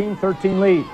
13 lead.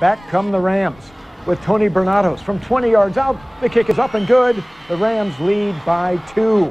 Back come the Rams with Tony Bernados from 20 yards out. The kick is up and good. The Rams lead by two.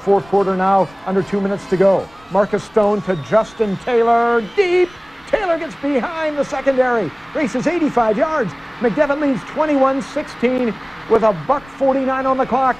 Fourth quarter now, under two minutes to go. Marcus Stone to Justin Taylor, deep. Taylor gets behind the secondary, races 85 yards. McDevitt leads 21-16 with a buck 49 on the clock.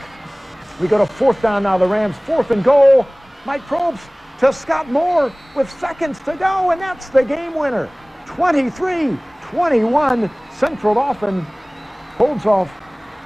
We go to fourth down now. The Rams fourth and goal. Mike Probst to Scott Moore with seconds to go, and that's the game winner. 23-21. Central Dauphin holds off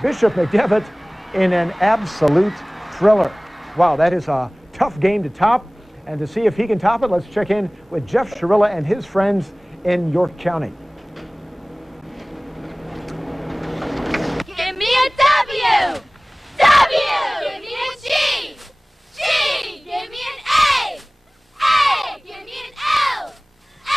Bishop McDevitt in an absolute thriller. Wow, that is a tough game to top. And to see if he can top it, let's check in with Jeff Sharilla and his friends in York County.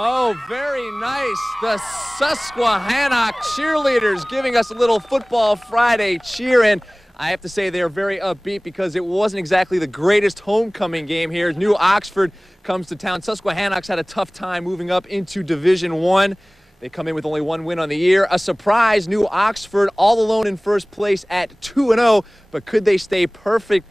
Oh, very nice. The Susquehannock cheerleaders giving us a little Football Friday cheer. And I have to say they're very upbeat because it wasn't exactly the greatest homecoming game here. New Oxford comes to town. Susquehannock's had a tough time moving up into Division One. They come in with only one win on the year. A surprise, New Oxford all alone in first place at 2 0. But could they stay perfect?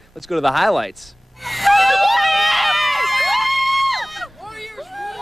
Let's go to the highlights.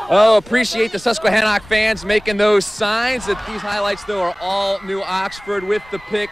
Oh, appreciate the Susquehannock fans making those signs. That these highlights, though, are all New Oxford with the pick.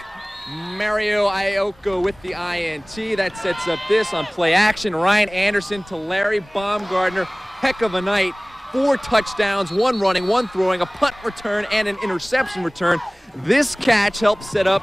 Mario Ioko with the INT. That sets up this on play action. Ryan Anderson to Larry Baumgardner. Heck of a night. Four touchdowns, one running, one throwing, a punt return, and an interception return. This catch helped set up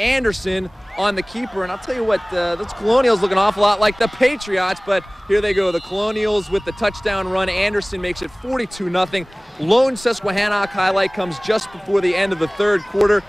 Anderson on the keeper. And I'll tell you what, uh, those Colonials look an awful lot like the Patriots, but here they go. The Colonials with the touchdown run. Anderson makes it 42 0. Lone Susquehannock highlight comes just before the end of the third quarter.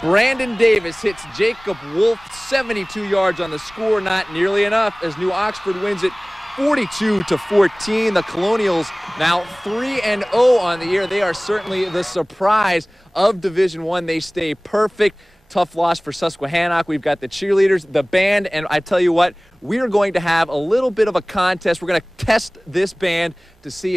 Brandon Davis hits Jacob Wolf 72 yards on the score, not nearly enough as New Oxford wins it 42 to 14. The Colonials now 3 and 0 on the year. They are certainly the surprise of Division 1. They stay perfect. Tough loss for Susquehannock. We've got the cheerleaders, the band, and I tell you what, we are going to have a little bit of a contest. We're going to test this band to see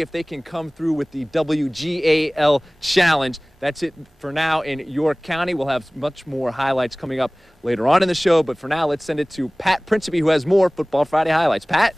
if they can come through with the WGAL challenge. That's it for now in York County. We'll have much more highlights coming up later on in the show, but for now, let's send it to Pat Principe, who has more Football Friday highlights. Pat?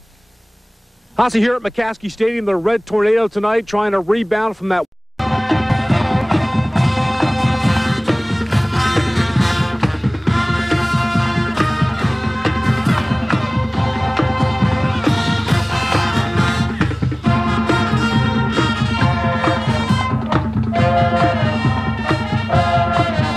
Hossie here at McCaskey Stadium, the Red Tornado tonight, trying to rebound from that.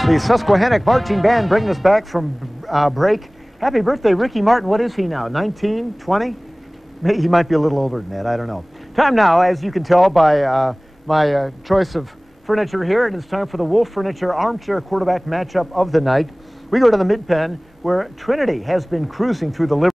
The Susquehannock Marching Band bringing us back from uh, break. Happy birthday, Ricky Martin. What is he now? 19, 20? He might be a little older than that. I don't know. Time now, as you can tell by uh, my uh, choice of furniture here, and it is time for the Wolf Furniture Armchair Quarterback matchup of the night. We go to the Mid-Penn where Trinity has been cruising through the